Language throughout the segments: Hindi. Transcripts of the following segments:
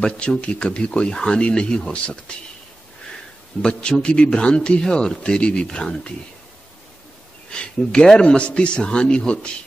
बच्चों की कभी कोई हानि नहीं हो सकती। बच्चों की भी भ्रांति है और तेरी भी भ्रांति है। गैर मस्ती से हानि होती।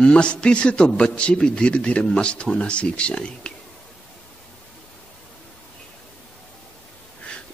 मस्ती से तो बच्चे भी धीरे धीरे मस्त होना सीख जाएँगे।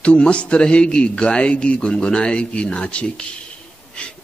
तू मस्त रहेगी, गाएगी, गुनगुनाएगी, नाचेगी।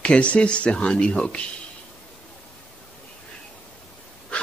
कैसे इससे हानि होगी?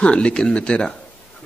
हाँ, लेकिन मैं तेरा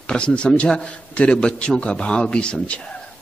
प्रश्न समझा, तेरे बच्चों का भाव भी समझा।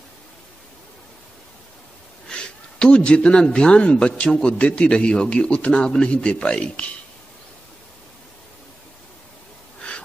तू जितना ध्यान बच्चों को देती रही होगी, उतना अब नहीं दे पाएगी।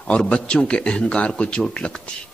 और बच्चों के अहंकार को चोट लगती।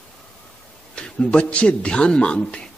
बच्चे ध्यान मांगते।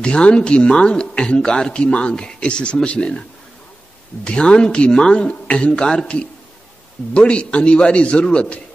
ध्यान की मांग अहंकार की मांग है, इसे समझ लेना। ध्यान की मांग अहंकार की बड़ी अनिवार्य ज़रूरत है।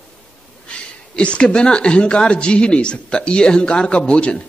इसके बिना अहंकार जी ही नहीं सकता। यह अहंकार का भोजन है।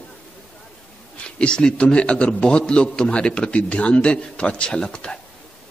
इसलिए तुम्हें अगर बहुत लोग तुम्हारे प्रति ध्यान दें तो अच्छा लगता है।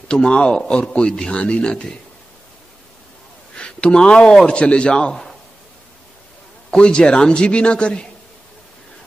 तुम आओ और कोई ध्यान ही ना दे। तुम आओ और चले जाओ। कोई जयराम जी भी ना करे।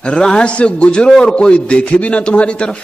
राह से गुजरो और कोई देखे भी ना तुम्हारी तरफ़।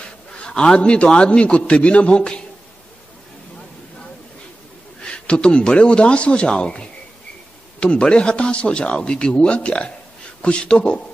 आदमी तो आदमी, कुत्ते भी ना भोंके। तो तुम बड़े उदास हो जाओगे। तुम बड़े हताश हो जाओगे कि हुआ क्या है? कुछ तो हो।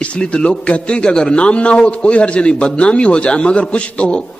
इसलिए तो लोग कहते हैं कि अगर नाम ना हो तो कोई हर्ज नहीं, बदनामी हो जाए, मगर कुछ तो हो।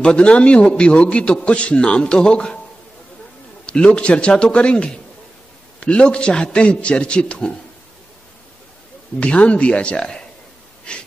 बदनामी हो, भी होगी तो कुछ नाम तो होगा। लोग चर्चा तो करेंगे। लोग चाहते हैं चर्चित हों। ध्यान दिया जाए।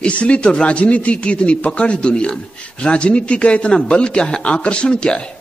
इसलिए तो राजनीति की इतनी पकड़ है दुनिया में। राजनीति का इतना बल क्या है? आकर्षण क्या है?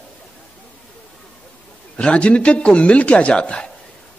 राजनीतिक को मिल क्या जाता है?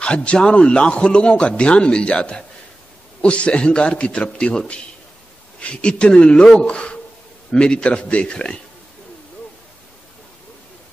हज़ारों लाखों लोगों का ध्यान मिल जाता है। उससे अहंकार की तृप्ति होती इतने लोग मेरी तरफ़ देख रहे हैं।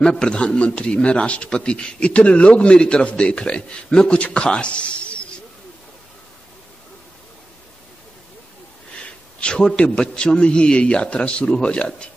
मैं प्रधानमंत्री, मैं राष्ट्रपति, इतने लोग मेरी तरफ़ देख रहे हैं। मैं कुछ खास, छोटे बच्चों में ही ये यात्रा शुरू हो जाती।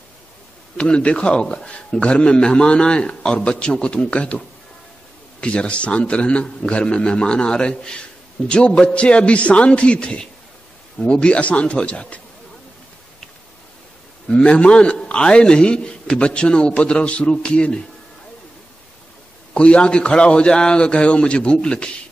तुमने देखा होगा, घर में मेहमान आए और बच्चों को तुम कह दो। कि जरा शांत रहना, घर में मेहमान आ रहे जो बच्चे अभी शांत ही थे, वो भी अशांत हो जाते। मेहमान आए नहीं कि बच्चों ने उपद्रव शुरू किए नहीं। कोई आके खड़ा हो जाएगा, कहेगा, मुझे भूख लगी।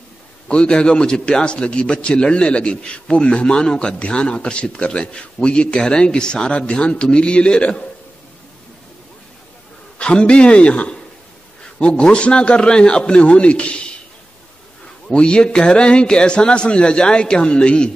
कोई कहेगा, मुझे प्यास लगी, बच्चे लड़ने लगे। वो मेहमानों का ध्यान आकर्षित कर रहे हैं। वो ये कह रहे हैं कि, सारा ध्यान तुम्ही लिए ले रहे हो। हम भी हैं यहाँ। वो घोषणा कर रहे हैं अपने होने की। वो ये कह रहे हैं कि ऐसा ना समझा जाए कि हम नहीं।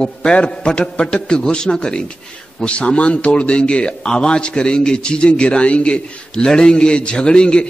वो पैर पटक पटक के घोषणा करेंगे। वो सामान तोड़ देंगे, आवाज़ करेंगे, चीज़ें गिराएँगे, लड़ेंगे, झगड़ेंगे।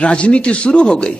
राजनीति शुरू हो गई।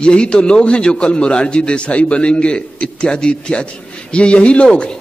यही तो लोग हैं जो कल मुरारजी देसाई बनेंगे, इत्यादि इत्यादि। ये यही लोग हैं।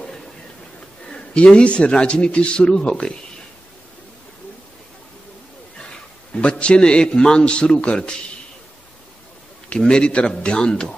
यहीं से राजनीति शुरू हो गई। बच्चे ने एक मांग शुरू कर दी कि मेरी तरफ़ ध्यान दो।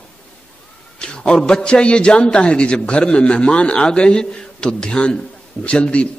और बच्चा यह जानता है कि जब घर में मेहमान आ गए हैं तो ध्यान जल्दी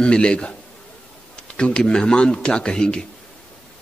मिलेगा। क्योंकि मेहमान क्या कहेंगे?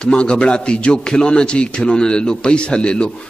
तो माँ घबराती, जो खिलौना चाहिए खिलौना ले लो, पैसा ले लो,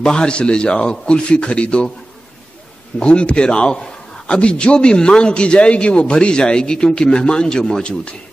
बाहर चले जाओ, कुल्फी खरीदो, घूम फिर आओ अभी जो भी मांग की जाएगी, वो भरी जाएगी, क्योंकि मेहमान जो मौजूद है।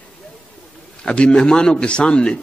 अभी मेहमानों के सामने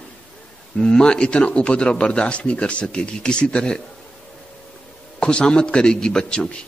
माँ इतना उपद्रव बर्दाश्त नहीं कर सकेगी, किसी तरह खुशामत करेगी बच्चों की।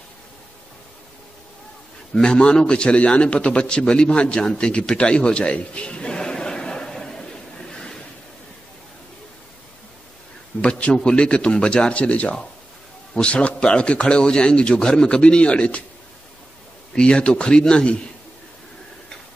मेहमानों के चले जाने पर तो बच्चे भली भांत जानते हैं कि पिटाई हो जाएगी। बच्चों को लेकर तुम बाज़ार चले जाओ। वो सड़क पर अड़के खड़े हो जाएँगे जो घर में कभी नहीं अड़े थे। कि यह तो खरीदना ही है।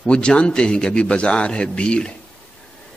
वो जानते हैं कि अभी बाज़ार है, भीड़ है।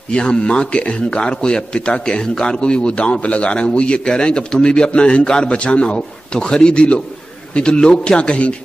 यहाँ माँ के अहंकार को या पिता के अहंकार को भी वो दांव पे लगा रहे हैं, वो ये कह रहे हैं कि अब तुम्हें भी अपना अहंकार बचाना हो तो खरीद ही लो, नहीं तो लोग क्या कहेंगे?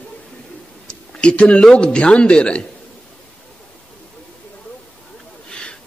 इतने लोग ध्यान दे रहे हैं।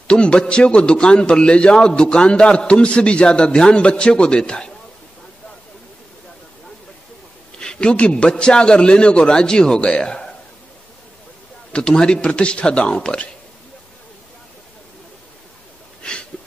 तुम बच्चे को दुकान पर ले जाओ, दुकानदार तुमसे भी ज़्यादा ध्यान बच्चे को देता है। क्योंकि बच्चा अगर लेने को राज़ी हो गया तो तुम्हारी प्रतिष्ठा दांव पर है।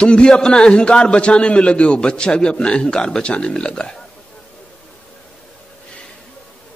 तुम भी अपना अहंकार बचाने में लगे हो, बच्चा भी अपना अहंकार बचाने में लगा है।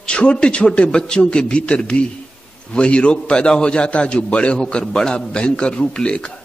छोटे छोटे बच्चों के भीतर भी वही रोग पैदा हो जाता है जो बड़े होकर बड़ा भयंकर रूप लेगा।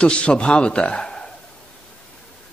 तो स्वभावता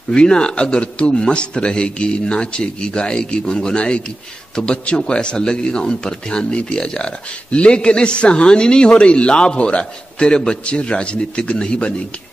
वीणा अगर तू मस्त रहेगी, नाचेगी, गाएगी, गुनगुनाएगी तो बच्चों को ऐसा लगेगा उन पर ध्यान नहीं दिया जा रहा। लेकिन इससे हानि नहीं हो रही, लाभ हो रहा है। तेरे बच्चे राजनीतिक नहीं बनेंगे।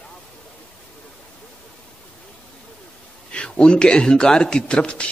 उनके अहंकार की तृप्ति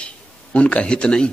उनका हित नहीं।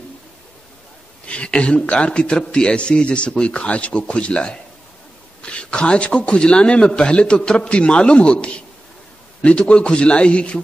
अहंकार की तृप्ति ऐसी है जैसे कोई खाज को खुजला है। खाज को खुजलाने में पहले तो तृप्ति मालूम होती, नहीं तो कोई खुजलाए ही क्यों?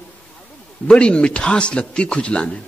बड़ी मिठास लगती खुजलाने में।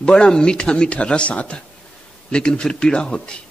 बड़ा मीठा मीठा रस आता, लेकिन फिर पीड़ा होती,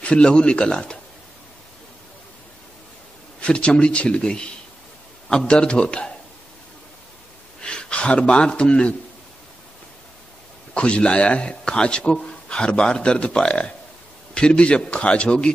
फिर लहू निकल आता। फिर चमड़ी छिल गई। अब दर्द होता है। हर बार तुमने खुजलाया है, खाज को हर बार दर्द पाया है। फिर भी जब खाज होगी,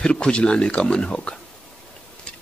फिर खुजलाने का मन होगा।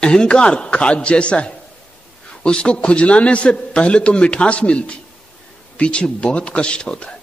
अहंकार खाज जैसा है। उसको खुजलाने से पहले तो मिठास मिलती। पीछे बहुत कष्ट होता है।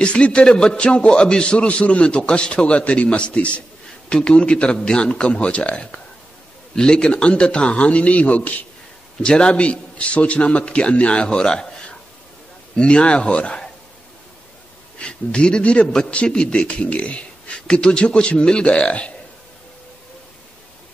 इसलिए तेरे बच्चों को अभी शुरू शुरू में तो कष्ट होगा तेरी मस्ती से, क्योंकि उनकी तरफ़ ध्यान कम हो जाएगा। लेकिन अंततः हानि नहीं होगी। जरा भी सोचना मत कि अन्याय हो रहा है। न्याय हो रहा है। धीरे धीरे बच्चे भी देखेंगे कि तुझे कुछ मिल गया है।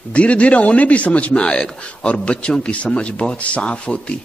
धीरे धीरे उन्हें भी समझ में आएगा और बच्चों की समझ बहुत साफ़ होती,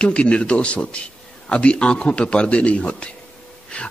क्योंकि निर्दोष होती। अभी आँखों पर पर्दे नहीं होते।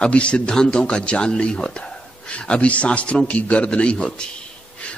अभी सिद्धांतों का जाल नहीं होता। अभी शास्त्रों की गर्द नहीं होती।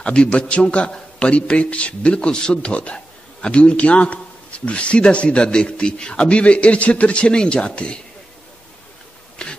अभी बच्चों का परिप्रेक्ष्य बिल्कुल शुद्ध होता है। अभी उनकी आँख सीधा सीधा देखती, अभी वे इर्छे तिरछे नहीं जाते।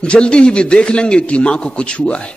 जल्दी ही वे देख लेंगे कि माँ को कुछ हुआ है,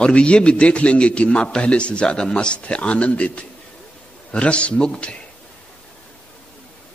और वे ये भी देख लेंगे कि माँ पहले से ज़्यादा मस्त है, आनंदित है रस मुग्ध है।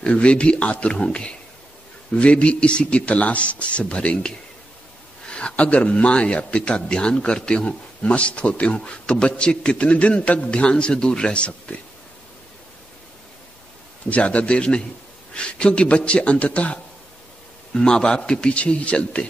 वे भी आतुर होंगे, वे भी इसी की तलाश से भरेंगे। अगर माँ या पिता ध्यान करते हो, मस्त होते हो तो बच्चे कितने दिन तक ध्यान से दूर रह सकते? ज़्यादा देर नहीं, क्योंकि बच्चे अंततः माँ बाप के पीछे ही चलते।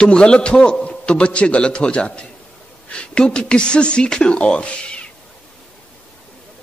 तुम गलत हो तो बच्चे गलत हो जाते। क्योंकि किससे सीखें और?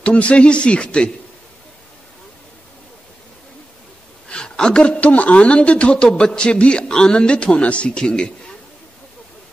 तुमसे ही सीखते अगर तुम आनंदित हो तो बच्चे भी आनंदित होना सीखेंगे।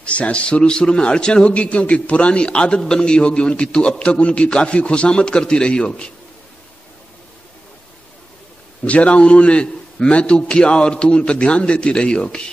शायद शुरू शुरू में अड़चन होगी क्योंकि पुरानी आदत बन गई होगी उनकी, तू अब तक उनकी काफ़ी खुशामत करती रही होगी। जरा उन्होंने, मैं तू किया और तू उन पर ध्यान देती रही होगी।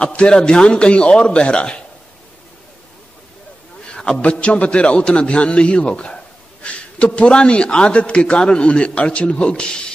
अब तेरा ध्यान कहीं और बह रहा है। अब बच्चों पर तेरा उतना ध्यान नहीं होगा। तो पुरानी आदत के कारण उन्हें अड़चन होगी।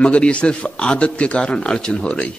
मगर ये सिर्फ़ आदत के कारण अड़चन हो रही।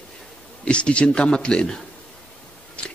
इसकी चिंता मत लेना।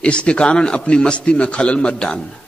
इसके कारण अपनी मस्ती में खलल मत डालना।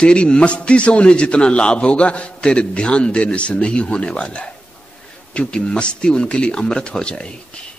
तेरी मस्ती से उन्हें जितना लाभ होगा, तेरे ध्यान देने से नहीं होने वाला है। क्योंकि मस्ती उनके लिए अमृत हो जाएगी।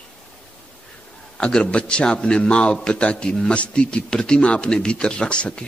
अगर बच्चा अपने माँ और पिता की मस्ती की प्रतिमा अपने भीतर रख सके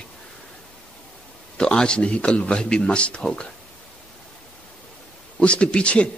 तो आज नहीं, कल वह भी मस्त होगा। उसके पीछे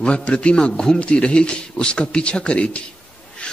वह प्रतिमा घूमती रहेगी, उसका पीछा करेगी।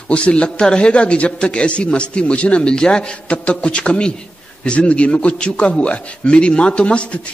उसे लगता रहेगा कि जब तक ऐसी मस्ती मुझे ना मिल जाए, तब तक कुछ कमी है। ज़िंदगी में कुछ चूका हुआ है। मेरी माँ तो मस्त थी।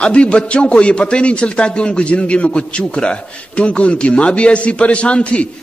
अभी बच्चों को यह पता ही नहीं चलता कि उनकी ज़िंदगी में कुछ चूक रहा है। क्योंकि उनकी माँ भी ऐसी परेशान थी।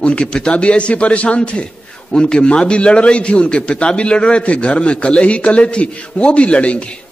उनके पिता भी ऐसे परेशान थे। उनके माँ भी लड़ रही थी, उनके पिता भी लड़ रहे थे। घर में कले ही कले थी। वो भी लड़ेंगे।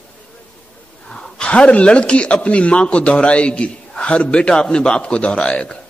हर लड़की अपनी माँ को दोहराएगी, हर बेटा अपने बाप को दोहराएगा।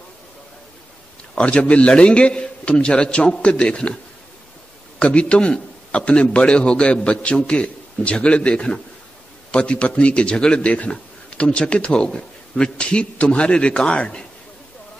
और जब वे लड़ेंगे, तुम जरा चौंक के देखना। कभी तुम अपने बड़े हो गए बच्चों के झगड़े देखना पति पत्नी के झगड़े देखना। तुम चकित हो गए, वे ठीक तुम्हारे रिकॉर्ड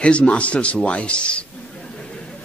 हिज मास्टर्स वॉइस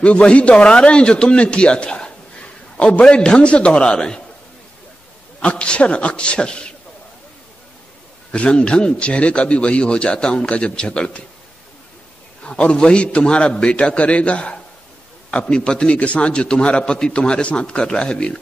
वे वही दोहरा रहे हैं जो तुमने किया था, और बड़े ढंग से दोहरा रहे हैं। अक्षर अक्षर। रंग ढंग चेहरे का भी वही हो जाता उनका जब झगड़ते। और वही तुम्हारा बेटा करेगा, अपनी पत्नी के साथ जो तुम्हारा पति तुम्हारे साथ कर रहा है वीणा।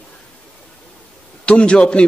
तुम जो अपनी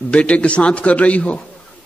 बेटे के साथ कर रही हो,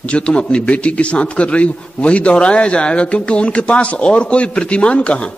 जो तुम अपनी बेटी के साथ कर रही हो, वही दोहराया जाएगा क्योंकि उनके पास और कोई प्रतिमान कहाँ?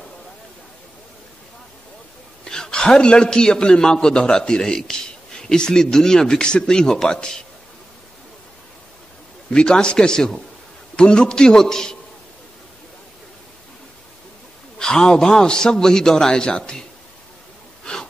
हर लड़की अपने माँ को दोहराती रहेगी, इसलिए दुनिया विकसित नहीं हो पाती। विकास कैसे हो? पुनरुक्ति होती। हाव भाव सब वही दोहराए जाते।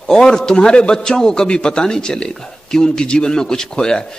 और तुम्हारे बच्चों को कभी पता नहीं चलेगा कि उनके जीवन में कुछ खोया है,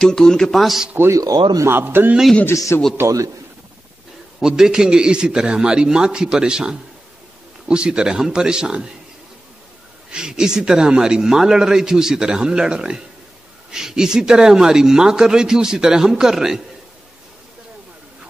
क्योंकि उनके पास कोई और मापदंड नहीं है जिससे वो तोले। वो देखेंगे, इसी तरह हमारी माँ थी परेशान उसी तरह हम परेशान हैं। इसी तरह हमारी माँ लड़ रही थी, उसी तरह हम लड़ रहे हैं। इसी तरह हमारी माँ कर रही थी, उसी तरह हम कर रहे हैं।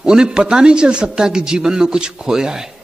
उन्हें पता नहीं चल सकता कि जीवन में कुछ खोया है।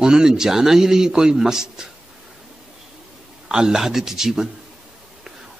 उन्होंने जाना ही नहीं कोई मस्त, आह्लादित जीवन।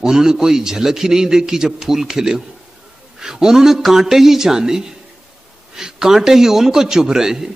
उन्होंने कोई झलक ही नहीं देखी जब फूल खिले हो। उन्होंने कांटे ही जाने, कांटे ही उनको चुभ रहे हैं।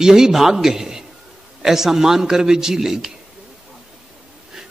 यही भाग्य है, ऐसा मानकर वे जी लेंगे।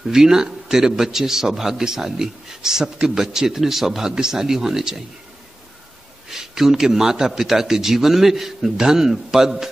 वीणा, तेरे बच्चे सौभाग्यशाली, सबके बच्चे इतने सौभाग्यशाली होने चाहिए। कि उनके माता पिता के जीवन में धन, पद,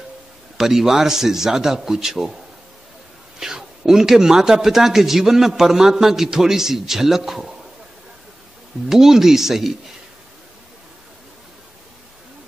परिवार से ज़्यादा कुछ हो। उनके माता पिता के जीवन में परमात्मा की थोड़ी सी झलक हो। बूंद ही सही।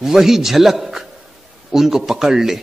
वही झलक उनको पकड़ ले।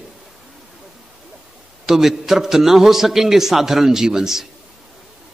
तो वे तृप्त ना हो सकेंगे साधारण जीवन से।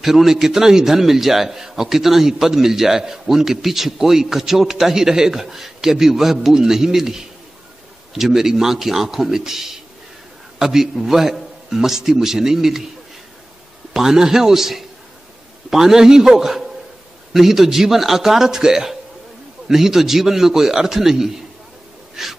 फिर उन्हें कितना ही धन मिल जाए और कितना ही पद मिल जाए, उनके पीछे कोई कचोटता ही रहेगा कि अभी वह बूंद नहीं मिली जो मेरी माँ की आँखों में थी। अभी वह मस्ती मुझे नहीं मिली। पाना है उसे। पाना ही होगा। नहीं तो जीवन अकारथ गया। नहीं तो जीवन में कोई अर्थ नहीं है।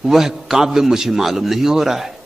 वह काव्य मुझे मालूम नहीं हो रहा है।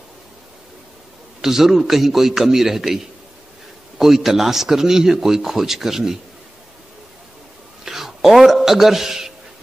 तो ज़रूर कहीं कोई कमी रह गई। कोई तलाश करनी है, कोई खोज करनी। और अगर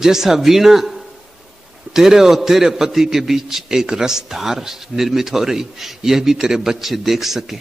जैसा वीणा तेरे और तेरे पति के बीच एक रसधार निर्मित हो रही, यह भी तेरे बच्चे देख सके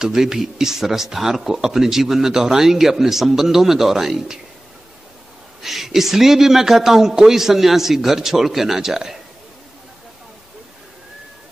तो वे भी इस रसधार को अपने जीवन में दोहराएँगे, अपने संबंधों में दोहराएँगे। इसलिए भी मैं कहता हूँ, कोई सन्यासी घर छोड़ के ना जाए।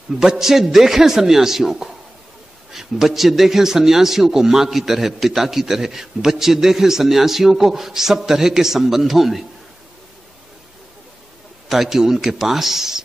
बच्चे देखें सन्यासियों को। बच्चे देखें सन्यासियों को माँ की तरह, पिता की तरह, बच्चे देखें सन्यासियों को सब तरह के संबंधों में, ताकि उनके पास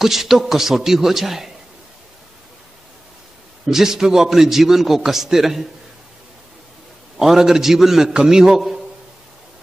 कुछ तो कसौटी हो जाए, जिस पे वो अपने जीवन को कसते रहें। और अगर जीवन में कमी हो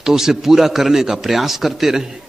तो उसे पूरा करने का प्रयास करते रहें।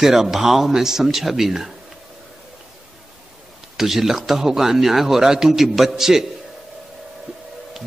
तेरा भाव मैं समझा भी ना। तुझे लगता होगा अन्याय हो रहा है क्योंकि बच्चे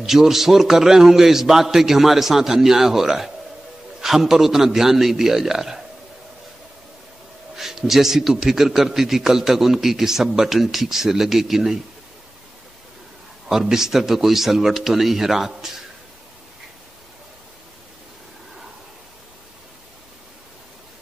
ज़ोर शोर कर रहे होंगे इस बात पे कि हमारे साथ अन्याय हो रहा है। हम पर उतना ध्यान नहीं दिया जा रहा है। जैसी तू फ़िक्र करती थी कल तक उनकी कि सब बटन ठीक से लगे कि नहीं, और बिस्तर पे कोई सलवट तो नहीं है रात।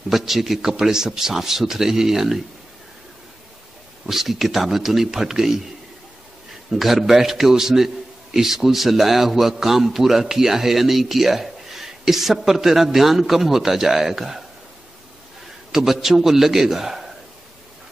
बच्चे के कपड़े सब साफ़ सुथरे हैं या नहीं? उसकी किताबें तो नहीं फट गई घर बैठ के उसने स्कूल से लाया हुआ काम पूरा किया है या नहीं किया है? इस सब पर तेरा ध्यान कम होता जाएगा। तो बच्चों को लगेगा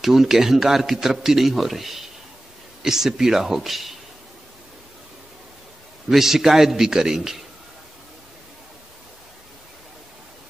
कि उनके अहंकार की तृप्ति नहीं हो रही। इससे पीड़ा होगी। वे शिकायत भी करेंगे।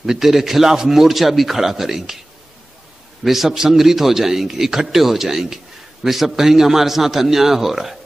वे तेरे खिलाफ मोर्चा भी खड़ा करेंगे। वे सब संग्रहित हो जाएँगे, इकट्ठे हो जाएँगे। वे सब कहेंगे, हमारे साथ अन्याय हो रहा है।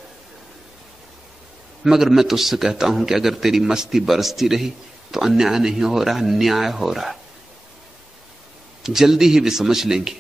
मगर मैं तुझसे कहता हूँ कि अगर तेरी मस्ती बरसती रही तो अन्याय नहीं हो रहा, न्याय हो रहा जल्दी ही वे समझ लेंगे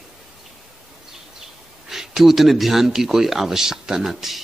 कि उतने ध्यान की कोई आवश्यकता न थी।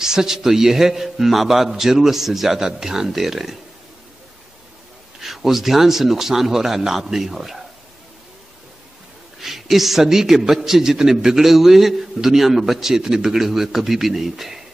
सच तो यह है, माँ बाप ज़रूरत से ज़्यादा ध्यान दे रहे हैं। उस ध्यान से नुकसान हो रहा, लाभ नहीं हो रहा। इस सदी के बच्चे जितने बिगड़े हुए हैं, दुनिया में बच्चे इतने बिगड़े हुए कभी भी नहीं थे।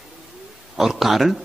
और कारण?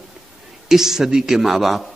इस सदी के माँ बाप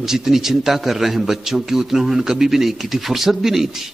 जितनी चिंता कर रहे हैं बच्चों की, उतने उन्होंने कभी भी नहीं की थी, फुर्सत भी नहीं थी।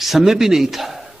समय भी नहीं था।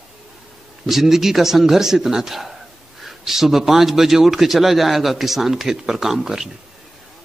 ज़िंदगी का संघर्ष इतना था। सुबह पाँच बजे उठ के चला जाएगा किसान खेत पर काम करने।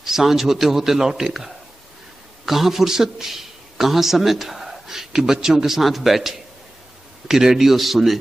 साँझ होते होते लौटेगा। कहाँ फुर्सत थी? कहाँ समय था कि बच्चों के साथ बैठे, कि रेडियो सुने,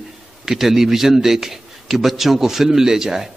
कि टेलीविज़न देखे, कि बच्चों को फ़िल्म ले जाए?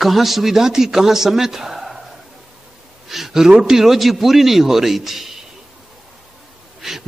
कहाँ सुविधा थी? कहाँ समय था? रोटी रोजी पूरी नहीं हो रही थी।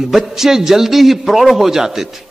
बच्चे जल्दी ही प्रौढ़ हो जाते थे।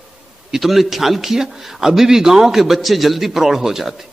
ये तुमने ख्याल किया? अभी भी गाँव के बच्चे जल्दी प्रौढ़ हो जाते।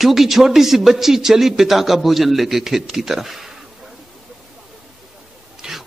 क्योंकि छोटी सी बच्ची चली पिता का भोजन लेके खेत की तरफ़।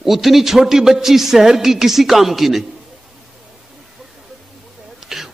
उतनी छोटी बच्ची शहर की किसी काम की नहीं।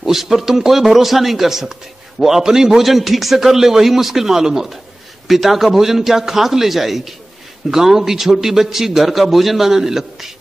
उस पर तुम कोई भरोसा नहीं कर सकते। वो अपनी भोजन ठीक से कर ले, वही मुश्किल मालूम होता पिता का भोजन क्या खाक ले जाएगी? गाँव की छोटी बच्ची घर का भोजन बनाने लगती।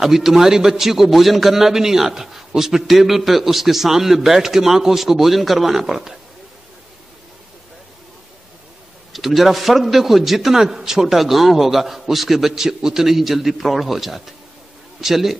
अभी तुम्हारी बच्ची को भोजन करना भी नहीं आता। उस पर टेबल पे उसके सामने बैठ के माँ को उसको भोजन करवाना पड़ता है। तुम जरा फ़र्क देखो, जितना छोटा गाँव होगा, उसके बच्चे उतने ही जल्दी प्रौढ़ हो जाते। चले,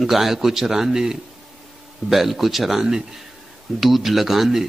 गाय को चराने, बैल को चराने, दूध लगाने,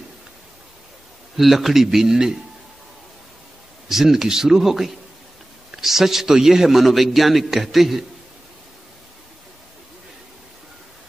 लकड़ी बीनने, ज़िंदगी शुरू हो गई। सच तो यह है, मनोवैज्ञानिक कहते हैं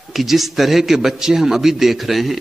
कि जिस तरह के बच्चे हम अभी देख रहे हैं,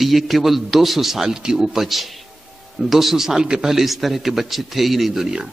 ये केवल 200 साल की उपज है। 200 साल के पहले इस तरह के बच्चे थे ही नहीं दुनिया में।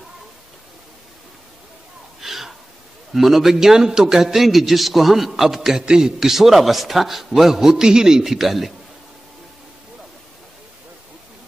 मनोवैज्ञानिक तो कहते हैं कि जिसको हम अब कहते हैं किशोरावस्था, वह होती ही नहीं थी पहले।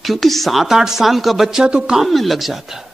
क्योंकि सात आठ साल का बच्चा तो काम में लग जाता।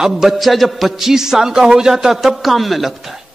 अब बच्चा जब 25 साल का हो जाता, तब काम में लगता है।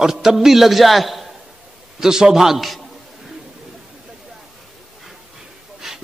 और तब भी लग जाए तो सौभाग्य।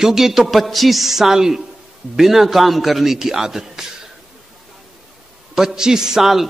क्योंकि एक तो 25 साल बिना काम करने की आदत। 25 साल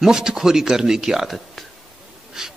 मुफ्तखोरी करने की आदत।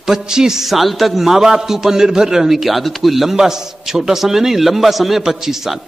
25 साल तक माँ बाप के ऊपर निर्भर रहने की आदत कोई लंबा, छोटा समय नहीं, लंबा समय 25 साल।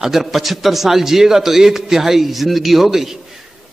अगर 75 साल जिएगा तो एक तिहाई ज़िंदगी हो गई।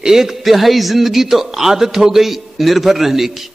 एक तिहाई ज़िंदगी तो आदत हो गई निर्भर रहने की।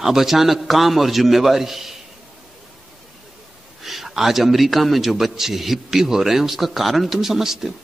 अब अचानक काम और जिम्मेवारी। आज अमेरिका में जो बच्चे हिप्पी हो रहे हैं, उसका कारण तुम समझते हो।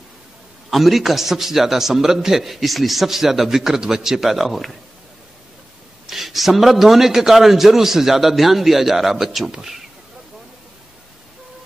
अमेरिका सबसे ज़्यादा समृद्ध है, इसलिए सबसे ज़्यादा विकृत बच्चे पैदा हो रहे हैं। समृद्ध होने के कारण ज़रूर से ज़्यादा ध्यान दिया जा रहा बच्चों पर।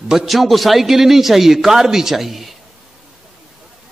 बच्चों को साइकिल ही नहीं चाहिए, कार भी चाहिए।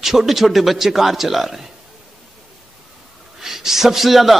छोटे छोटे बच्चे कार चला रहे हैं। सबसे ज़्यादा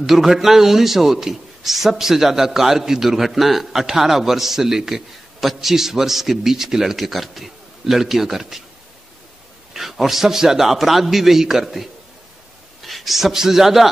दुर्घटनाएँ उन्हीं से होती। सबसे ज़्यादा कार की दुर्घटनाएँ 18 वर्ष से लेकर 25 वर्ष के बीच के लड़के करते, लड़कियाँ करती। और सबसे ज़्यादा अपराध भी वही करते। सबसे ज़्यादा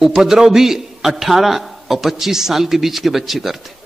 उपद्रव भी 18 और 25 साल के बीच के बच्चे करते।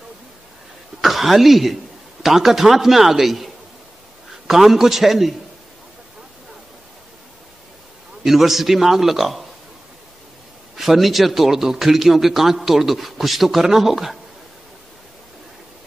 खाली है, ताकत हाथ में आ गई काम कुछ है नहीं। यूनिवर्सिटी में आग लगाओ। फर्नीचर तोड़ दो, खिड़कियों के कांच तोड़ दो, कुछ तो करना होगा।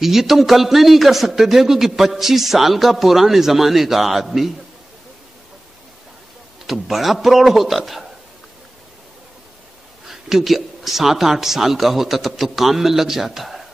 ये तुम कल्पना नहीं कर सकते थे क्योंकि 25 साल का पुराने जमाने का आदमी तो बड़ा प्रौढ़ होता था। क्योंकि सात, आठ साल का होता तब तो काम में लग जाता।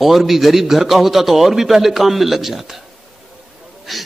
और भी गरीब घर का होता तो और भी पहले काम में लग जाता।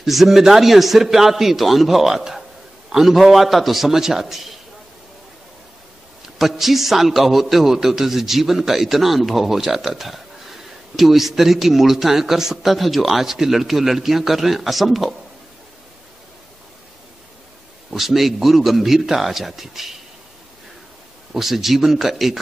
जिम्मेदारियाँ सिर पे आती तो अनुभव आता। अनुभव आता तो समझ आती। 25 साल का होते होते होते जीवन का इतना अनुभव हो जाता था। कि वो इस तरह की मूर्ताएँ कर सकता था जो आज के लड़के और लड़कियाँ कर रहे हैं? असंभव। उसमें एक गुरु गंभीरता आ जाती थी। उसे जीवन का एक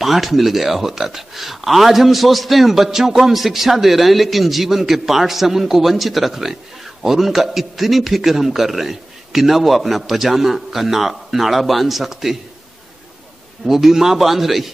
पाठ मिल गया होता था। आज हम सोचते हैं बच्चों को हम शिक्षा दे रहे हैं लेकिन जीवन के पाठ से हम उनको वंचित रख रहे हैं। और उनका इतनी फ़िक्र हम कर रहे हैं कि ना वो अपना पजामा का ना, नाड़ा बाँध सकते हैं। वो भी माँ बाँध रही।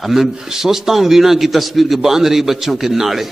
अब मैं सोचता हूँ वीणा की तस्वीर के बाँध रही बच्चों के नाड़े।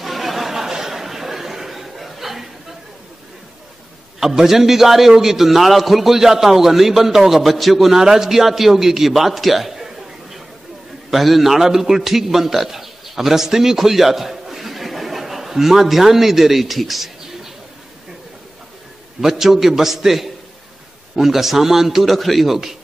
अब भजन भी गा रही होगी तो नाड़ा खुल खुल जाता होगा, नहीं बनता होगा। बच्चे को नाराज़गी आती होगी कि ये बात क्या है? पहले नाड़ा बिल्कुल ठीक बनता था, अब रस्ते में खुल जाता है। माँ ध्यान नहीं दे रही ठीक से। बच्चों के बस्ते, उनका सामान तू रख रही होगी,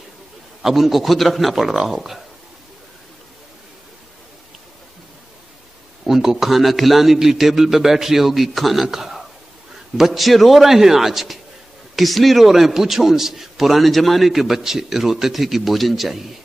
अब उनको खुद रखना पड़ रहा होगा। उनको खाना खिलाने के लिए टेबल पे बैठ रही होगी, खाना खा बच्चे रो रहे हैं आज के। किस लिए रो रहे हैं? पूछो उनसे। पुराने जमाने के बच्चे रोते थे कि भोजन चाहिए।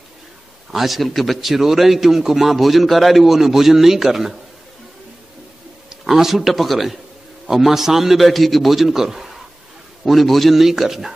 आजकल के बच्चे रो रहे हैं कि उनको माँ भोजन करा रही, वो उन्हें भोजन नहीं करना। आँसू टपक रहे हैं और माँ सामने बैठी कि भोजन करो। उन्हें भोजन नहीं करना।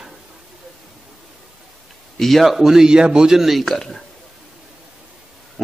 या उन्हें यह भोजन नहीं करना।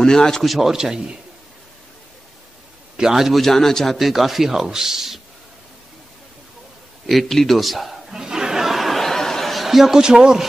उन्हें आज कुछ और चाहिए। कि आज वो जाना चाहते हैं काफ़ी हाउस। इडली डोसा। या कुछ और।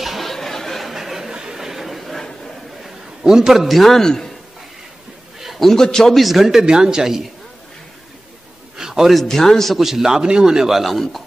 उन पर ध्यान, उनको 24 घंटे ध्यान चाहिए। और इस ध्यान से कुछ लाभ नहीं होने वाला उनको।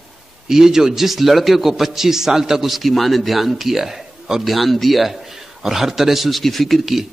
ये जो जिस लड़के को 25 साल तक उसकी माँ ने ध्यान किया है और ध्यान दिया है और हर तरह से उसकी फ़िक्र की,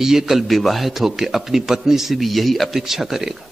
ये कल विवाहित होकर अपनी पत्नी से भी यही अपेक्षा करेगा।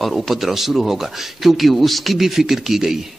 और उपद्रव शुरू होगा, क्योंकि उसकी भी फ़िक्र की गई है।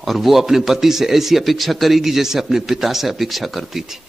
और वो अपने पति से ऐसी अपेक्षा करेगी जैसे अपने पिता से अपेक्षा करती थी।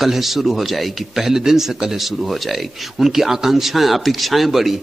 कलह शुरू हो जाएगी, पहले दिन से कलह शुरू हो जाएगी। उनकी आकांक्षाएँ, अपेक्षाएँ बड़ी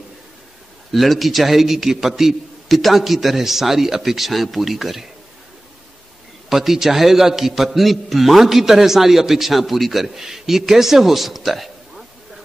लड़की चाहेगी कि पति, पिता की तरह सारी अपेक्षाएँ पूरी करे। पति चाहेगा कि पत्नी, माँ की तरह सारी अपेक्षाएँ पूरी करे। ये कैसे हो सकता है?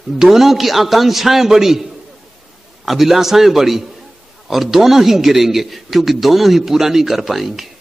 दोनों की आकांक्षाएँ बड़ी अभिलाषाएँ बड़ी और दोनों ही गिरेंगे, क्योंकि दोनों ही पूरा नहीं कर पाएँगे।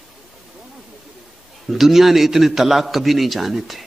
दुनिया ने इतने तलाक कभी नहीं जाने थे,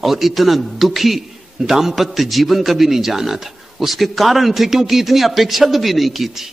और इतना दुखी दाम्पत्य जीवन कभी नहीं जाना था। उसके कारण थे क्योंकि इतनी अपेक्षा कभी नहीं की थी।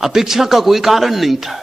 अपेक्षा का कोई कारण नहीं था।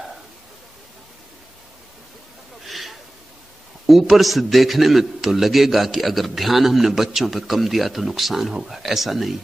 ऊपर से देखने में तो लगेगा कि अगर ध्यान हमने बच्चों पर कम दिया तो नुकसान होगा, ऐसा नहीं।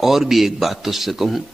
और भी एक बात तो उससे कहूँ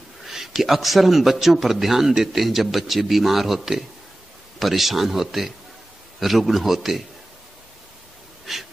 कि अक्सर हम बच्चों पर ध्यान देते हैं जब बच्चे बीमार होते, परेशान होते, रुग्ण होते।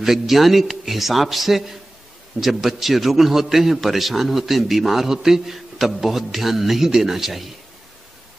वैज्ञानिक हिसाब से जब बच्चे रुग्ण होते हैं, परेशान होते हैं, बीमार होते हैं, तब बहुत ध्यान नहीं देना चाहिए।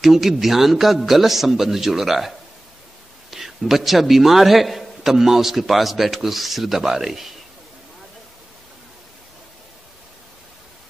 क्योंकि ध्यान का गलत संबंध जुड़ रहा है। बच्चा बीमार है, तब माँ उसके पास बैठकर सिर दबा रही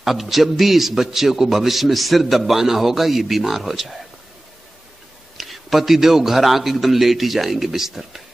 अब जब भी इस बच्चे को भविष्य में सिर दबाना होगा, ये बीमार हो जाएगा। पतिदेव घर आके एकदम लेट ही जाएँगे बिस्तर पे।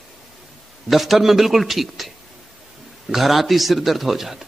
दफ्तर में बिल्कुल ठीक थे। घर आती सिर दर्द हो जाता।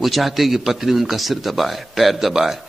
वो चाहते कि पत्नी उनका सिर दबाए, पैर दबाए।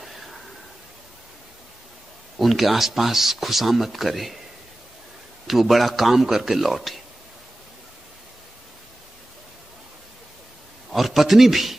उनके आसपास खुशामत करे कि वो बड़ा काम करके लौटे। और पत्नी भी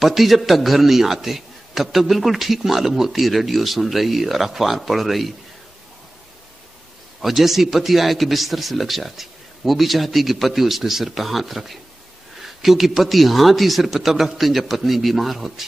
पति जब तक घर नहीं आते, तब तक बिल्कुल ठीक मालूम होती, रेडियो सुन रही और अखबार पढ़ रही। और जैसे ही पति आए कि बिस्तर से लग जाती, वो भी चाहती कि पति उसके सिर पर हाथ रखे। क्योंकि पति हाथ ही सिर पर तब रखते हैं जब पत्नी बीमार होती।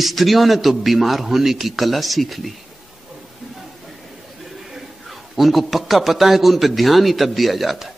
स्त्रियों ने तो बीमार होने की कला सीख ली। उनको पक्का पता है कि उन पर ध्यान ही तब दिया जाता। है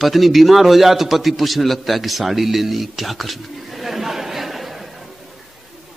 पत्नी बीमार हो जाए तो पति पूछने लगता है कि साड़ी लेनी क्या करना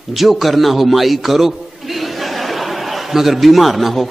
जो करना हो माई करो, मगर बीमार ना हो।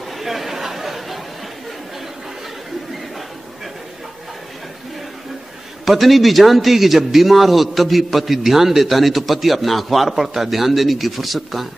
पत्नी भी जानती कि जब बीमार हो तभी पति ध्यान देता, नहीं तो पति अपना अखबार पढ़ता ध्यान देने की फुर्सत कहाँ है?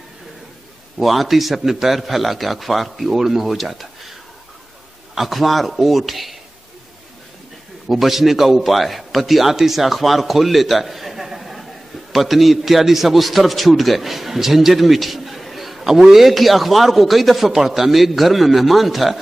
वो आती से अपने पैर फैला के अखबार की ओर में हो जाता। अखबार ओट है। वो बचने का उपाय है। पति आते से अखबार खोल लेता है। पत्नी इत्यादि सब उस तरफ़ छूट गए। झंझट मिठी अब वो एक ही अखबार को कई दफे पढ़ता। मैं एक घर में मेहमान था।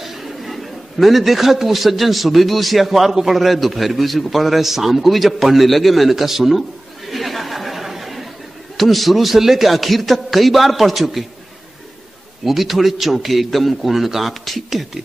मैंने देखा तो वो सज्जन सुबह भी उसी अखबार को पढ़ रहे दोपहर भी उसी को पढ़ रहे शाम को भी जब पढ़ने लगे, मैंने कहा, सुनो, तुम शुरू से लेकर आखिर तक कई बार पढ़ चुके। वो भी थोड़े चौंके। एकदम उनको उन्होंने कहा, आप ठीक कहते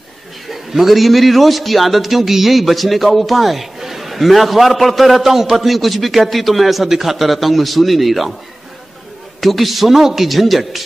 मगर ये मेरी रोज की आदत, क्योंकि यही बचने का उपाय है। मैं अखबार पढ़ता रहता हूँ, पत्नी कुछ भी कहती तो मैं ऐसा दिखाता रहता हूँ, मैं सुन ही नहीं रहा हूँ। क्योंकि सुनो कि झंझट,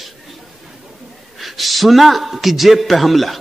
सुना कि जेब पे हमला।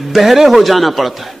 बहरे हो जाना पड़ता है।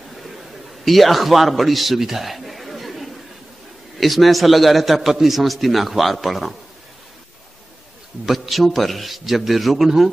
यह अखबार बड़ी सुविधा है। इसमें ऐसा लगा रहता है, पत्नी समझती मैं अखबार पढ़ रहा हूँ। बच्चों पर जब वे रुग्ण हो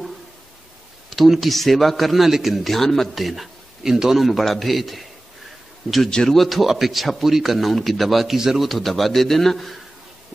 तो उनकी सेवा करना, लेकिन ध्यान मत देना। इन दोनों में बड़ा भेद है। जो ज़रूरत हो, अपेक्षा पूरी करना, उनकी दवा की ज़रूरत हो, दवा दे देना।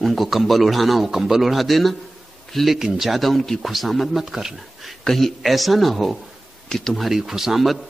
उनको कंबल उड़ाना हो, कंबल उड़ा देना। लेकिन ज़्यादा उनकी खुशामद मत करना। कहीं ऐसा ना हो कि तुम्हारी खुशामद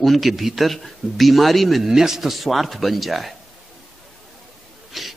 उनके भीतर बीमारी में न्यस्त स्वार्थ बन जाए।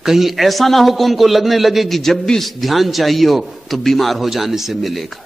कहीं ऐसा ना हो कि उनको लगने लगे कि जब भी ध्यान चाहिए हो तो बीमार हो जाने से मिलेगा।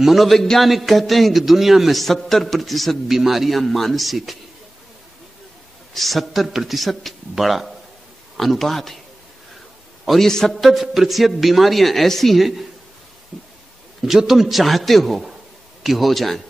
मनोवैज्ञानिक कहते हैं कि दुनिया में सत्तर प्रतिशत बीमारियाँ मानसिक है। सत्तर प्रतिशत बड़ा अनुपात है। और ये सत्तर प्रतिशत बीमारियाँ ऐसी हैं जो तुम चाहते हो कि हो जाएँ।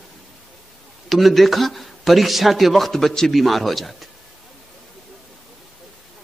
तुमने देखा, परीक्षा के वक्त बच्चे बीमार हो जाते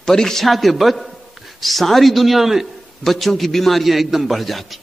परीक्षा के बाद सारी दुनिया में बच्चों की बीमारियाँ एकदम बढ़ जाती।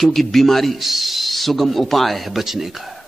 क्योंकि बीमारी सुगम उपाय है बचने का।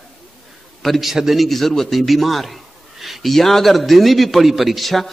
परीक्षा देने की ज़रूरत नहीं, बीमार है। या अगर देनी भी पड़ी परीक्षा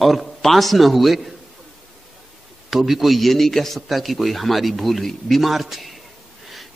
और पास ना हुए तो भी कोई ये नहीं कह सकता कि कोई हमारी भूल हुई, बीमार थे।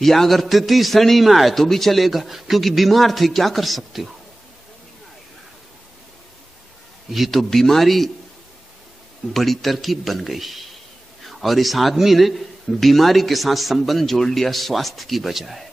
या अगर तृतीय श्रेणी में आए तो भी चलेगा। क्योंकि बीमार थे, क्या कर सकते हो? ये तो बीमारी बड़ी तरकीब बन गई। और इस आदमी ने बीमारी के साथ संबंध जोड़ लिया स्वास्थ्य की बजाय।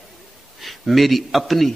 मेरी अपनी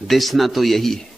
देशना तो यही है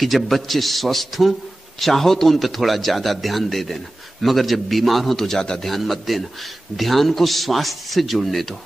कि जब बच्चे स्वस्थ हों, चाहो तो उन पर थोड़ा ज़्यादा ध्यान दे देना, मगर जब बीमार हो तो ज़्यादा ध्यान मत देना। ध्यान को स्वास्थ्य से जुड़ने दो।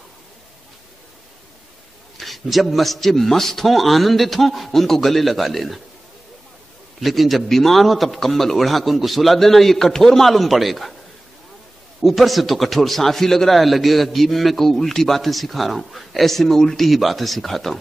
जब बच्चे मस्त हो, आनंदित हो, उनको गले लगा लेना। लेकिन जब बीमार हो तब कम्बल कर उनको सुला देना, ये कठोर मालूम पड़ेगा। ऊपर से तो कठोर साफ़ ही लग रहा है, लगेगा कि मैं कोई उल्टी बातें सिखा रहा हूँ। ऐसे में उल्टी ही बातें सिखाता हूँ।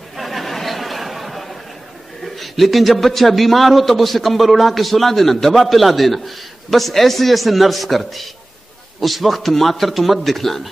लेकिन जब बच्चा बीमार हो तब उसे कंबल उड़ा के सुला देना, दवा पिला देना। बस ऐसे जैसे नर्स करती। उस वक्त मात्र तो मत दिखलाना।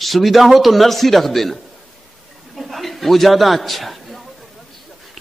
सुविधा हो तो नर्स ही रख देना। वो ज़्यादा अच्छा।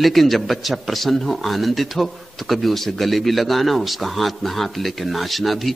लेकिन जब बच्चा प्रसन्न हो, आनंदित हो तो कभी उसे गले भी लगाना, उसका हाथ में हाथ लेके नाचना भी।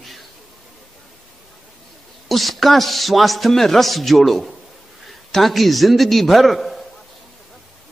उसका स्वास्थ्य में रस जोड़ो, ताकि ज़िंदगी भर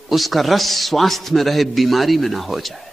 उसका रस स्वास्थ्य में रहे, बीमारी में ना हो जाए।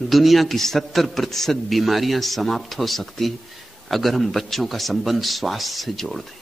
दुनिया की सत्तर प्रतिशत बीमारियाँ समाप्त हो सकती हैं, अगर हम बच्चों का संबंध स्वास्थ्य से जोड़ दें।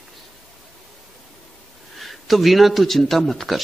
तो वीणा, तू चिंता मत कर।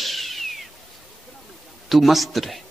तू मस्त रहे।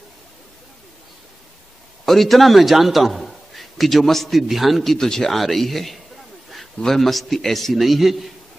और इतना मैं जानता हूँ कि जो मस्ती ध्यान की तुझे आ रही है, वह मस्ती ऐसी नहीं है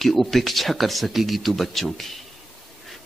कि उपेक्षा कर सकेगी तू बच्चों की।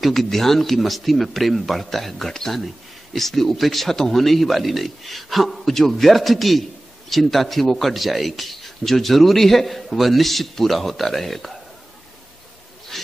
क्योंकि ध्यान की मस्ती में प्रेम बढ़ता है, घटता नहीं। इसलिए उपेक्षा तो होने ही वाली नहीं। हाँ, जो व्यर्थ की चिंता थी वो कट जाएगी। जो ज़रूरी है, वह निश्चित पूरा होता रहेगा।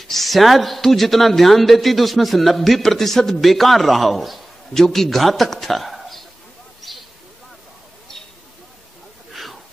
शायद तू जितना ध्यान देती तो उसमें से नब्बे प्रतिशत बेकार रहा हो, जो कि घातक था।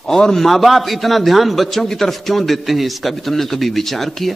और माँ बाप इतना ध्यान बच्चों की तरफ़ क्यों देते हैं, इसका भी तुमने कभी विचार किया?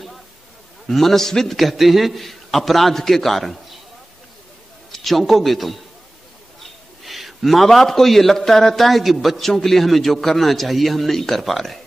मनस्विद कहते हैं, अपराध के कारण। चौंकोगे तुम? माँ बाप को यह लगता रहता है कि बच्चों के लिए हमें जो करना चाहिए, हम नहीं कर पा रहे।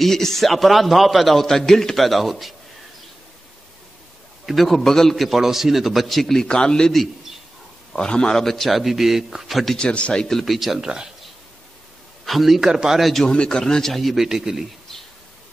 इससे अपराध भाव पैदा होता है, गिल्ट पैदा होती। कि देखो, बगल के पड़ोसी ने तो बच्चे के लिए कार ले दी, और हमारा बच्चा अभी भी एक फर्टीचर साइकिल पे चल रहा है। हम नहीं कर पा रहे जो हमें करना चाहिए बेटे के लिए।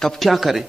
तब क्या करें?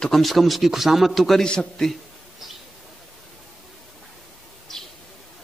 तो कम से कम उसकी खुशामत तो कर ही सकते।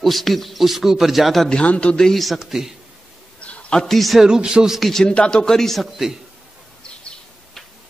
उसकी, उसके ऊपर ज़्यादा ध्यान तो दे ही सकते। अतिशय रूप से उसकी चिंता तो कर ही सकते।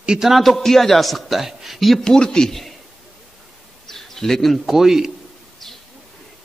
इतना तो किया जा सकता है। यह पूर्ति है। लेकिन कोई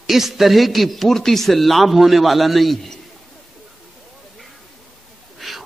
इस तरह की पूर्ति से लाभ होने वाला नहीं है।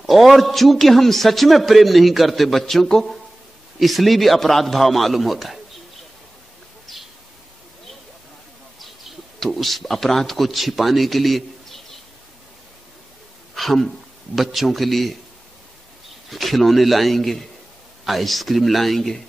और चूँकि हम सच में प्रेम नहीं करते बच्चों को, इसलिए भी अपराध भाव मालूम होता है। तो उस अपराध को छिपाने के लिए हम बच्चों के लिए खिलौने लाएँगे। आइसक्रीम लाएँगे,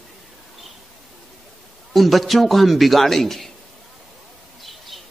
उन बच्चों को हम बिगाड़ेंगे।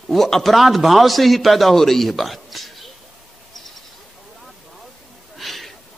वो अपराध भाव से ही पैदा हो रही है बात।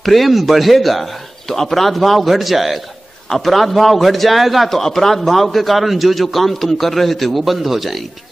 प्रेम बढ़ेगा तो अपराध भाव घट जाएगा। अपराध भाव घट जाएगा तो अपराध भाव के कारण जो जो काम तुम कर रहे थे वो बंद हो जाएँगे।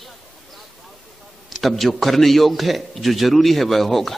तब जो करने योग्य है, जो ज़रूरी है, वह होगा।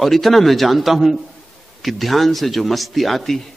और इतना मैं जानता हूँ कि ध्यान से जो मस्ती आती है,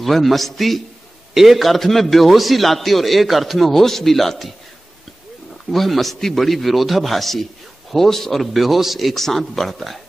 वह मस्ती एक अर्थ में बेहोशी लाती और एक अर्थ में होश भी लाती। वह मस्ती बड़ी विरोधाभासी, होश और बेहोश एक साथ बढ़ता है।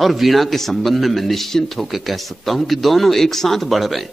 और वीणा के संबंध में मैं निश्चिंत होकर कह सकता हूँ कि दोनों एक साथ बढ़ रहे हैं।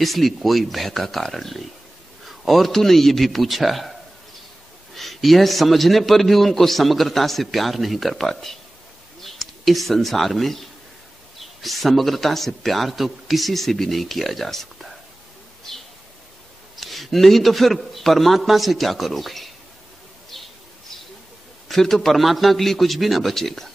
इसलिए कोई भय का कारण नहीं। और तूने ये भी पूछा, यह समझने पर भी उनको समग्रता से प्यार नहीं कर पाती। इस संसार में समग्रता से प्यार तो किसी से भी नहीं किया जा सकता। नहीं तो फिर परमात्मा से क्या करोगे? फिर तो परमात्मा के लिए कुछ भी ना बचेगा।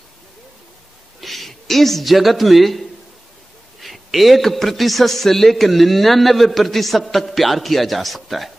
इस जगत में एक प्रतिशत से लेकर निन्यानबे प्रतिशत तक प्यार किया जा सकता है,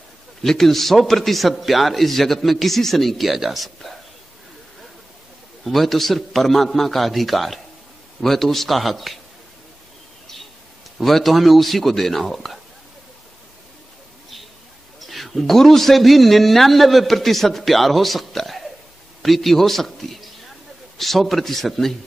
लेकिन सौ प्रतिशत प्यार इस जगत में किसी से नहीं किया जा सकता। वह तो सिर्फ़ परमात्मा का अधिकार है। वह तो उसका हक है। वह तो हमें उसी को देना होगा। गुरु से भी निन्यानबे प्रतिशत प्यार हो सकता है। प्रीति हो सकती है। सौ प्रतिशत नहीं।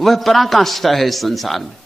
वह पराकाष्ठा है इस संसार में।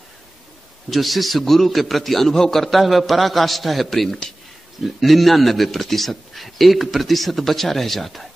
जो शिष्य गुरु के प्रति अनुभव करता है, वह पराकाष्ठा है प्रेम की। निन्यानबे प्रतिशत। एक प्रतिशत बचा रह जाता है।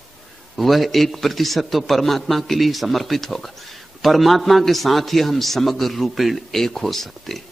वह एक प्रतिशत तो परमात्मा के लिए समर्पित होगा। परमात्मा के साथ ही हम समग्र रूपेण एक हो सकते हैं।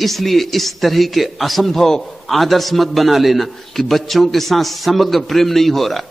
इसलिए इस तरह के असंभव आदर्श मत बना लेना कि बच्चों के साथ समग्र प्रेम नहीं हो रहा।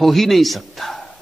हो ही नहीं सकता।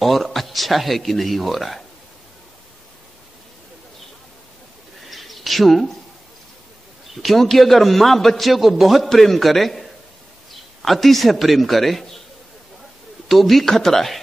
और अच्छा है कि नहीं हो रहा है। क्यों? क्योंकि अगर माँ बच्चे को बहुत प्रेम करे, अति से प्रेम करे तो भी खतरा है।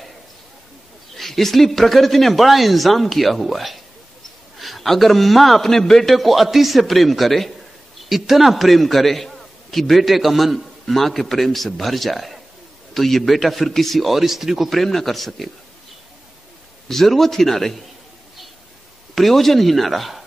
इसलिए प्रकृति ने बड़ा इंतज़ाम किया हुआ है। अगर माँ अपने बेटे को अति से प्रेम करे, इतना प्रेम करे कि बेटे का मन माँ के प्रेम से भर जाए तो यह बेटा फिर किसी और स्त्री को प्रेम ना कर सकेगा। ज़रूरत ही ना रही, प्रयोजन ही ना रहा।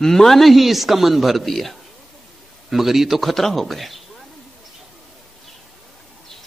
माँ ने ही इसका मन भर दिया। मगर ये तो खतरा हो गया।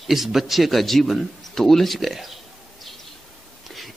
इस बच्चे का जीवन तो उलझ गया।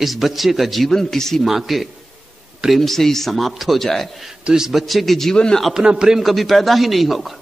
इस बच्चे का जीवन किसी माँ के प्रेम से ही समाप्त हो जाए तो इस बच्चे के जीवन में अपना प्रेम कभी पैदा ही नहीं होगा।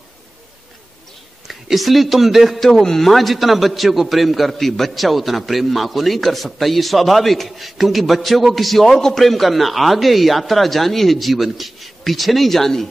इसलिए तुम देखते हो, माँ जितना बच्चे को प्रेम करती, बच्चा उतना प्रेम माँ को नहीं कर सकता। यह स्वाभाविक है, क्योंकि बच्चे को किसी और को प्रेम करना, आगे यात्रा जानी है जीवन की। पीछे नहीं जानी।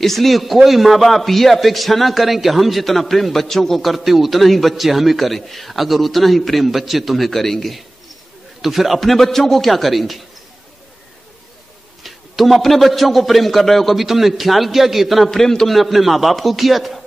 इसलिए कोई माँ बाप यह अपेक्षा ना करें कि हम जितना प्रेम बच्चों को करते हैं, उतना ही बच्चे हमें करें। अगर उतना ही प्रेम बच्चे तुम्हें करेंगे तो फिर अपने बच्चों को क्या करेंगे? तुम अपने बच्चों को प्रेम कर रहे हो, कभी तुमने ख्याल किया कि इतना प्रेम तुमने अपने माँ बाप को किया था?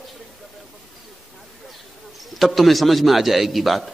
तब तुम्हें समझ में आ जाएगी बात।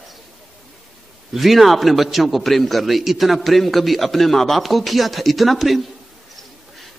वीणा अपने बच्चों को प्रेम कर रही, इतना प्रेम कभी अपने माँ बाप को किया था? इतना प्रेम।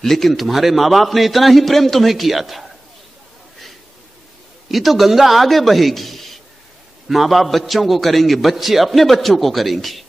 लेकिन तुम्हारे माँ बाप ने इतना ही प्रेम तुम्हें किया था। ये तो गंगा आगे बहेगी। माँ बाप बच्चों को करेंगे, बच्चे अपने बच्चों को करेंगे।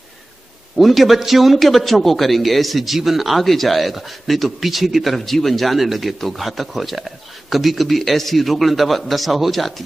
उनके बच्चे उनके बच्चों को करेंगे, ऐसे जीवन आगे जाएगा। नहीं तो पीछे की तरफ़ जीवन जाने लगे तो घातक हो जाएगा। कभी कभी ऐसी रुग्ण दशा हो जाती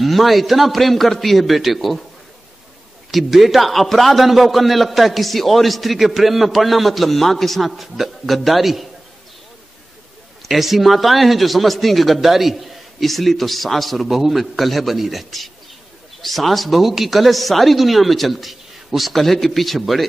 माँ इतना प्रेम करती है बेटे को कि बेटा अपराध अनुभव करने लगता है, किसी और स्त्री के प्रेम में पड़ना मतलब माँ के साथ गद्दारी ऐसी माताएँ हैं जो समझती हैं कि गद्दारी, इसलिए तो सास और बहू में कलह बनी रहती। सास बहू की कलह सारी दुनिया में चलती। उस कलह के पीछे बड़े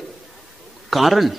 कारण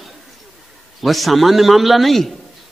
वह सामान्य मामला नहीं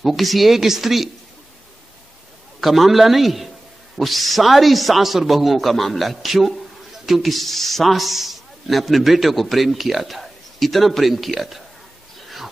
वो किसी एक स्त्री का मामला नहीं है। वो सारी सास और बहुओं का मामला है। क्यों? क्योंकि सास ने अपने बेटे को प्रेम किया था, इतना प्रेम किया था।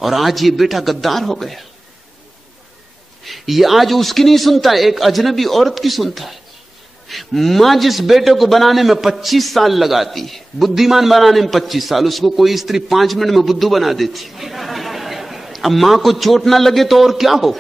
और आज ये बेटा गद्दार हो गया। ये आज उसकी नहीं सुनता, एक अजनबी औरत की सुनता है। माँ जिस बेटे को बनाने में 25 साल लगाती है, बुद्धिमान बनाने में 25 साल, उसको कोई स्त्री पाँच मिनट में बुद्धू बना देती अब माँ को चोट ना लगे तो और क्या हो?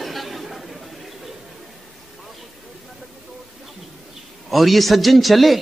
और ये सज्जन चले।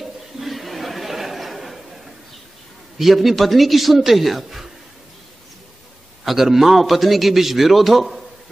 ये अपनी पत्नी की सुनते हैं आप। अगर माँ और पत्नी के बीच विरोध हो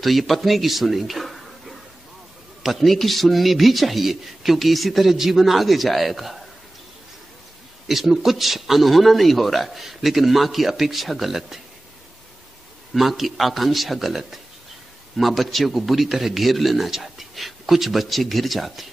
तो ये पत्नी की सुनेंगे। पत्नी की सुननी भी चाहिए, क्योंकि इसी तरह जीवन आगे जाएगा। इसमें कुछ अनहोना नहीं हो रहा है, लेकिन माँ की अपेक्षा गलत है। माँ की आकांक्षा गलत है। माँ बच्चे को बुरी तरह घेर लेना चाहती। कुछ बच्चे घिर जाते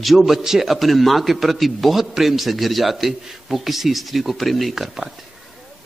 जो बच्चे अपने माँ के प्रति बहुत प्रेम से घिर जाते, वो किसी स्त्री को प्रेम नहीं कर पाते।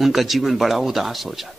उनका जीवन बड़ा उदास हो जाता।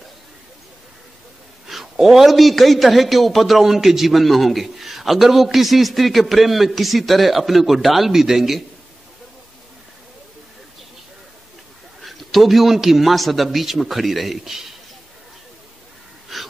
और भी कई तरह के उपद्रव उनके जीवन में होंगे। अगर वो किसी स्त्री के प्रेम में किसी तरह अपने को डाल भी देंगे तो भी उनकी माँ सदा बीच में खड़ी रहेगी।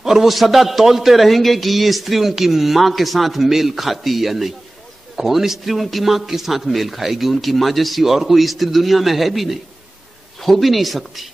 और वो सदा तोलते रहेंगे कि ये स्त्री उनकी माँ के साथ मेल खाती या नहीं। कौन स्त्री उनकी माँ के साथ मेल खाएगी? उनकी माँ जैसी और कोई स्त्री दुनिया में है भी नहीं, हो भी नहीं सकती।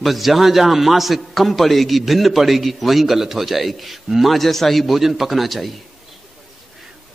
बस जहाँ जहाँ माँ से कम पड़ेगी, भिन्न पड़ेगी, वहीं गलत हो जाएगी। माँ जैसा ही भोजन पकना चाहिए,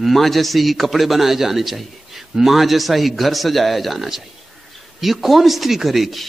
माँ जैसे ही कपड़े बनाए जाने चाहिए, माँ जैसा ही घर सजाया जाना चाहिए। ये कौन स्त्री करेगी?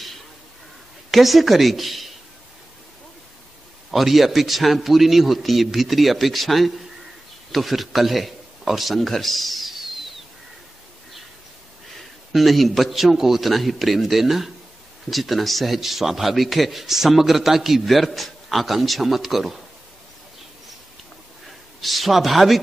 कैसे करेगी? और ये अपेक्षाएँ पूरी नहीं होती, ये भीतरी अपेक्षाएँ तो फिर कलह। और संघर्ष। नहीं, बच्चों को उतना ही प्रेम देना जितना सहज स्वाभाविक है। समग्रता की व्यर्थ आकांक्षा मत करो। स्वाभाविक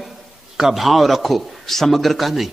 का भाव रखो, समग्र का नहीं।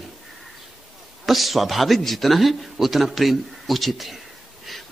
बस स्वाभाविक जितना है, उतना प्रेम उचित है।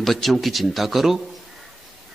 बच्चों की चिंता करो,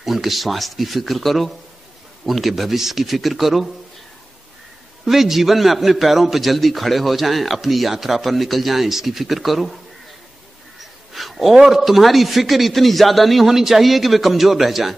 उनके स्वास्थ्य की फ़िक्र करो, उनके भविष्य की फ़िक्र करो वे जीवन में अपने पैरों पर जल्दी खड़े हो जाएँ, अपनी यात्रा पर निकल जाएँ, इसकी फ़िक्र करो। और तुम्हारी फ़िक्र इतनी ज़्यादा नहीं होनी चाहिए कि वे कमज़ोर रह जाएँ,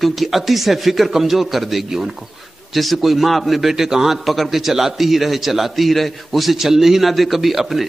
क्योंकि अतिशय फ़िक्र कमज़ोर कर देगी उनको। जैसे कोई माँ अपने बेटे का हाथ पकड़ के चलाती ही रहे, चलाती ही रहे, उसे चलने ही ना दे कभी अपने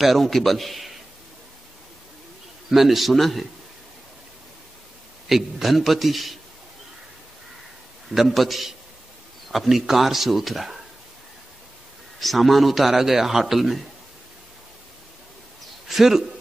पैरों के बल। मैंने सुना है, एक धनपति दंपति अपनी कार से उतरा। सामान उतारा गया होटल में। फिर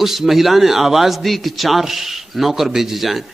उस महिला ने आवाज़ दी कि चार नौकर भेजे जाएँ,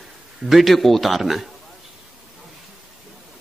बेटे को उतारना है।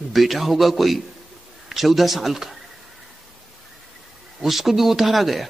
बेटा होगा कोई चौदह साल का। उसको भी उतारा गया।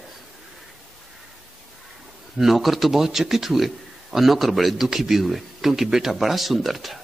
नौकर तो बहुत चकित हुए और नौकर बड़े दुखी भी हुए, क्योंकि बेटा बड़ा सुंदर था।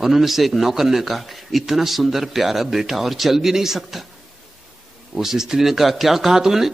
और उनमें से एक नौकर ने कहा, इतना सुंदर, प्यारा बेटा और चल भी नहीं सकता। उस स्त्री ने कहा, क्या कहा तुमने?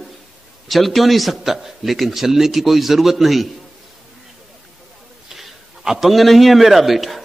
चल क्यों नहीं सकता? लेकिन चलने की कोई ज़रूरत नहीं। अपंग नहीं है मेरा बेटा।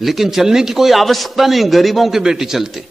लेकिन चलने की कोई आवश्यकता नहीं, गरीबों के बेटे चलते।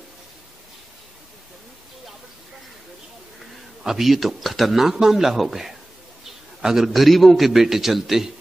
अब ये तो खतरनाक मामला हो गया। अगर गरीबों के बेटे चलते हैं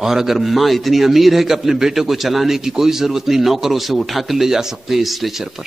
और अगर माँ इतनी अमीर है कि अपने बेटे को चलाने की कोई ज़रूरत नहीं, नौकरों से उठा कर ले जा सकते हैं स्ट्रेचर पर।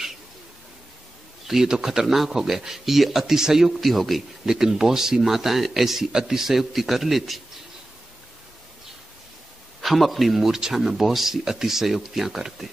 तो ये तो खतरनाक हो गया। ये अतिशयोक्ति हो गई, लेकिन बहुत सी माताएँ ऐसी अतिशयोक्ति कर लेती। हम अपनी मूर्छा में बहुत सी अतिशयोक्तियाँ करते।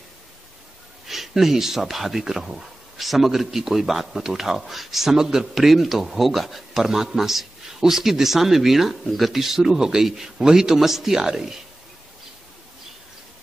नहीं, स्वाभाविक रहो। समग्र की कोई बात मत उठाओ। समग्र प्रेम तो होगा परमात्मा से। उसकी दिशा में वीणा गति शुरू हो गई। वही तो मस्ती आ रही।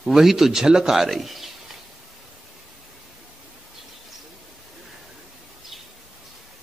वही तो झलक आ रही।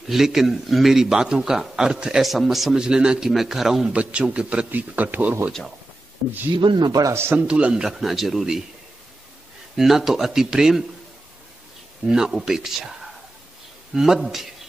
लेकिन मेरी बातों का अर्थ ऐसा मत समझ लेना कि मैं कह रहा हूँ, बच्चों के प्रति कठोर हो जाओ। जीवन में बड़ा संतुलन रखना ज़रूरी है। न तो अति प्रेम, न उपेक्षा। मध्य।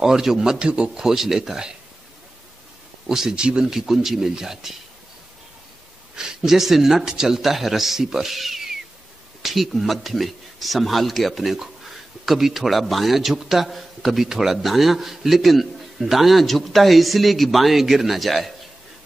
और जो मध्य को खोज लेता है, उसे जीवन की कुंजी मिल जाती। जैसे नट चलता है रस्सी पर, ठीक मध्य में संभाल के अपने को। कभी थोड़ा बायां झुकता, कभी थोड़ा दायां, लेकिन दायां झुकता है इसलिए कि बाएँ गिर ना जाए।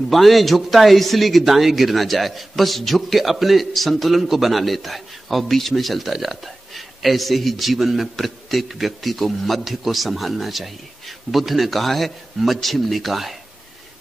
बाएँ झुकता है इसलिए कि दाएँ गिर ना जाए। बस झुक के अपने संतुलन को बना लेता है और बीच में चलता जाता है। ऐसे ही जीवन में प्रत्येक व्यक्ति को मध्य को संभालना चाहिए। बुद्ध ने कहा है, मध्यम निकाह है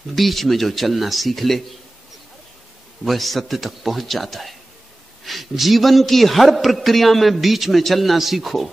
बीच में जो चलना सीख ले, वह सत्य तक पहुँच जाता है। जीवन की हर प्रक्रिया में बीच में चलना सीखो।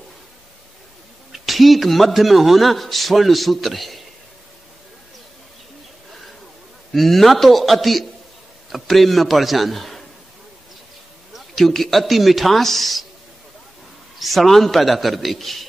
ठीक मध्य में होना स्वर्ण सूत्र है। न तो अति प्रेम में पड़ जाना, क्योंकि अति मिठास सड़ान पैदा कर देगी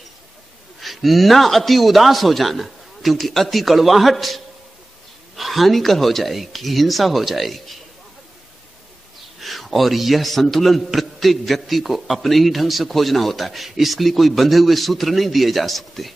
न अति उदास हो जाना, क्योंकि अति कड़वाहट हानिकर हो जाएगी, हिंसा हो जाएगी। और यह संतुलन प्रत्येक व्यक्ति को अपने ही ढंग से खोजना होता है। इसके लिए कोई बंधे हुए सूत्र नहीं दिए जा सकते।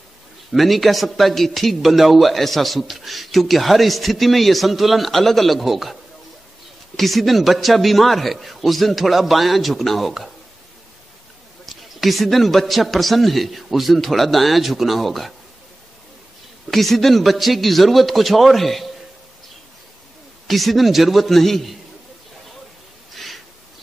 मैं नहीं कह सकता कि ठीक बंधा हुआ ऐसा सूत्र, क्योंकि हर स्थिति में यह संतुलन अलग अलग होगा। किसी दिन बच्चा बीमार है, उस दिन थोड़ा बायां झुकना होगा। किसी दिन बच्चा प्रसन्न है, उस दिन थोड़ा दाया झुकना होगा। किसी दिन बच्चे की ज़रूरत कुछ और है, किसी दिन ज़रूरत नहीं है।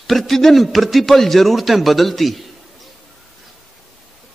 प्रतिदिन प्रतिपल जरूरतें बदलती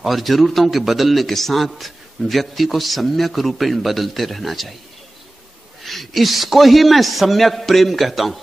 और जरूरतों के बदलने के साथ व्यक्ति को सम्यक रूपेण बदलते रहना चाहिए। इसको ही मैं सम्यक प्रेम कहता हूँ।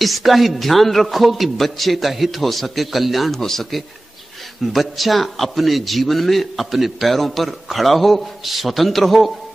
इसका ही ध्यान रखो कि बच्चे का हित हो सके, कल्याण हो सके बच्चा अपने जीवन में अपने पैरों पर खड़ा हो, स्वतंत्र हो,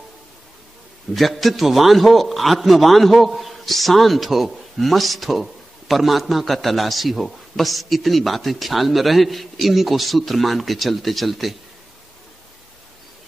व्यक्तित्ववान हो, आत्मवान हो, शांत हो, मस्त हो, परमात्मा का तलाशी हो। बस इतनी बातें ख्याल में रहें, इन्हीं को सूत्र मान के चलते चलते।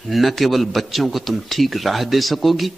न केवल बच्चों को तुम ठीक राह दे सकोगी,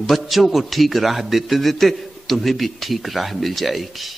बच्चों को ठीक राह देते देते तुम्हें भी ठीक राह मिल जाएगी।